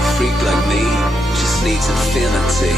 big freak like me just needs infinity.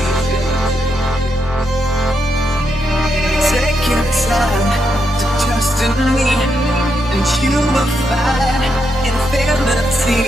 Take your time to trust in me, and you will find infinity,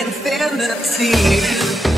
infinity.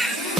Yeah.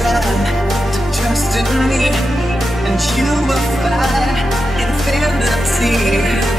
To trust in me, and you will find infinity,